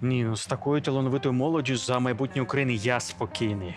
Ні, ну з такою талановитою молоддю за майбутнє України я спокійний.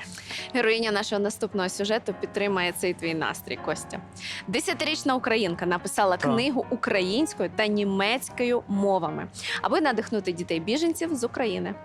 Героїня нашого наступного сюжету підтримає цей твій настрій. Костя. Десятирічна українка написала Так. книгу українською та німецькою мовами, аби надихнути дітей біженців з України.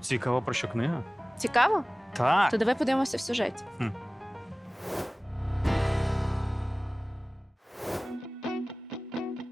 Цікаво про що книга? Цікаво? Так. То давай подивимося в сюжеті.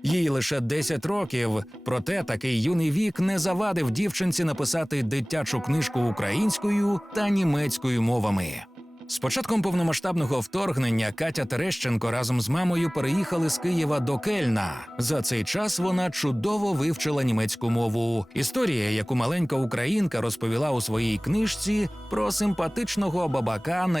Їй лише 10 років, проте такий юний вік не завадив дівчинці написати дитячу книжку українською та німецькою мовами. З початком повномасштабного вторгнення Катя Терещенко разом з мамою переїхали з Києва до Кельна. За цей час вона чудово вивчила німецьку мову. Історія, яку маленька українка розповіла у своїй книжці про симпатичного бабака на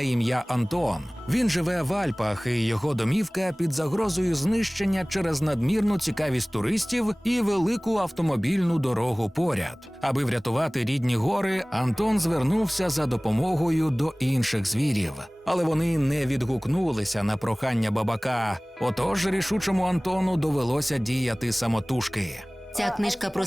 ім'я Антон. Він живе в Альпах, і його домівка під загрозою знищення через надмірну цікавість туристів і велику автомобільну дорогу поряд. Аби врятувати рідні гори, Антон звернувся за допомогою до інших звірів. Але вони не відгукнулися на прохання бабака. Отож рішучому Антону довелося діяти самотужки. Ця книжка про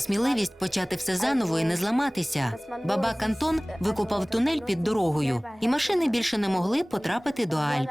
сміливість почати все заново і не зламатися. Бабак Антон викопав тунель під дорогою, і машини більше не могли потрапити до Альп.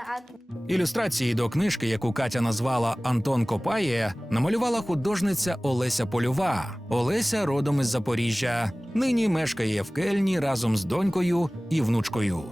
Ілюстрації до книжки, яку Катя назвала Антон Копає, намалювала художниця Олеся Польова. Олеся родом із Запоріжжя. Нині мешкає в Кельні разом з донькою і внучкою.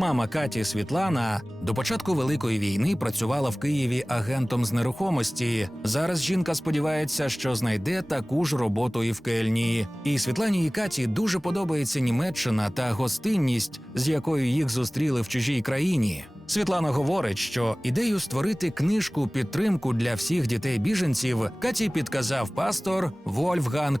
Мама Каті Світлана до початку великої війни працювала в Києві агентом з нерухомості. Зараз жінка сподівається, що знайде таку ж роботу і в Кельні. І Світлані і Каті дуже подобається Німеччина та гостинність, з якою їх зустріли в чужій країні. Світлана говорить, що ідею створити книжку підтримку для всіх дітей біженців Каті підказав пастор Вольфганг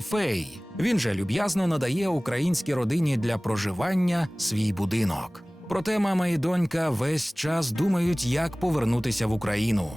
Фей. Він же люб'язно надає українській родині для проживання свій будинок. Проте мама і донька весь час думають, як повернутися в Україну.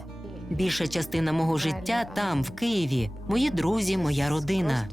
Більша частина мого життя там, в Києві, мої друзі, моя родина.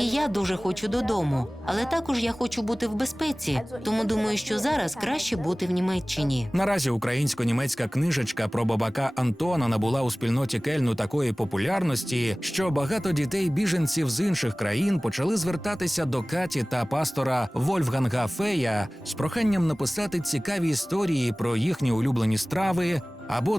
І я дуже хочу додому, але також я хочу бути в безпеці. Тому думаю, що зараз краще бути в Німеччині. Наразі українсько-німецька книжечка про бабака Антона набула у спільноті Кельну такої популярності, що багато дітей біженців з інших країн почали звертатися до Каті та пастора Вольфганга Фея з проханням написати цікаві історії про їхні улюблені страви або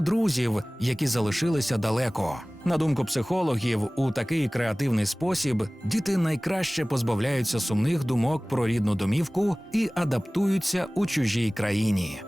друзів, які залишилися далеко. На думку психологів, у такий креативний спосіб діти найкраще позбавляються сумних думок про рідну домівку і адаптуються у чужій країні.